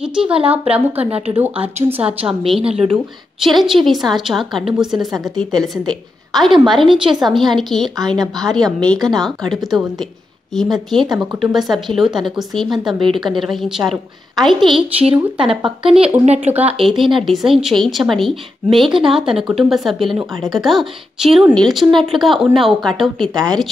ఇటీవల ప్రముఖ నటుడు అర్జున్ సార్చా మేనల్లుడు చిరంజీవి సార్చా కన్నుమూసిన సంగతి తెలిసిందే. ఆయన మరణించే సమయానికి ఆయన భార్య మేఘన కడుపుతో ఉంది. ఈ మధ్యే తమ కుటుంబ సభ్యులు తనకు సీమంతం వేడుక నిర్వహించారు. అయితే చిరు తన పక్కనే ఉన్నట్లుగా ఏదైనా డిజైన్ చేయించమని మేఘన తన కుటుంబ సభ్యులను అడగగా చిరు నిల్చున్నట్లుగా ఉన్న ఓ కటౌట్ని తయారు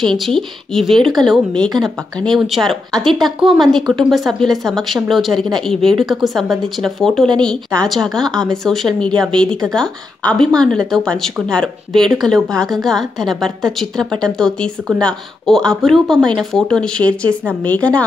చేయించి ఈ వేడుకలో మేఘన పక్కనే ఉంచారు. అతి తక్కువ మంది కుటుంబ సభ్యుల సమక్షంలో జరిగిన ఈ వేడుకకు సంబంధించిన ఫోటోలని తాజాగా ఆమె సోషల్ మీడియా వేదికగా అభిమానులతో పంచుకున్నారు. వేడుకలో భాగంగా తన భర్త చిత్రపటంతో తీసుకున్న ఓ అపురూపమైన ఫోటో ఫోటోని షేర్ చేసిన మేఘన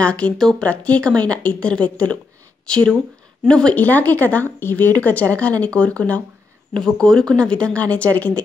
నాకెంతో ప్రత్యేకమైన ఇద్దరు వ్యక్తులు. చిరు నువ్వు ఇలాగే కదా ఈ వేడుక జరగాలని కోరుకున్నావు. నువ్వు కోరుకున్న విధంగానే జరిగింది.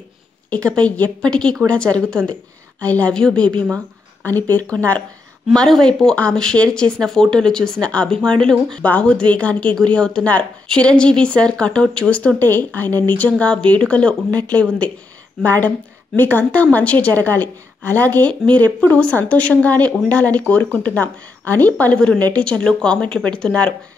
ఇకపై ఎప్పటికీ కూడా జరుగుతుంది. ఐ లవ్ యూ బేబీమా అని పేర్కొన్నారు. మరోవైపు ఆమె షేర్ చేసిన ఫోటోలు చూసిన అభిమానులు భావోద్వేగానికి గురి అవుతున్నారు. చిరంజీవి సార్ కటౌట్ చూస్తుంటే ఆయన నిజంగా వేడుకలో ఉన్నట్లే ఉంది. మేడం మీకంతా మంచి జరగాలి. అలాగే మీరెప్పుడూ సంతోషంగానే ఉండాలని కోరుకుంటున్నాం అని పలువురు నెటిజన్లు కామెంట్లు పెడుతున్నారు.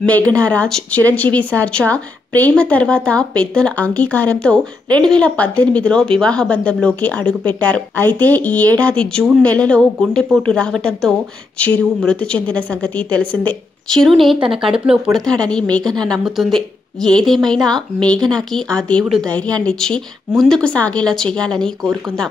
మేఘనారాజ్ చిరంజీవి సార్జా ప్రేమ తర్వాత పెద్దల అంగీకారంతో రెండు వేల పద్దెనిమిదిలో వివాహ బంధంలోకి అడుగుపెట్టారు. అయితే ఈ ఏడాది జూన్ నెలలో గుండెపోటు రావటంతో చిరు మృతి చెందిన సంగతి తెలిసిందే. చిరునే తన కడుపులో పుడతాడని మేఘన నమ్ముతుంది. ఏదేమైనా మేఘనాకి ఆ దేవుడు ధైర్యాన్నిచ్చి ముందుకు సాగేలా చేయాలని కోరుకుందాం.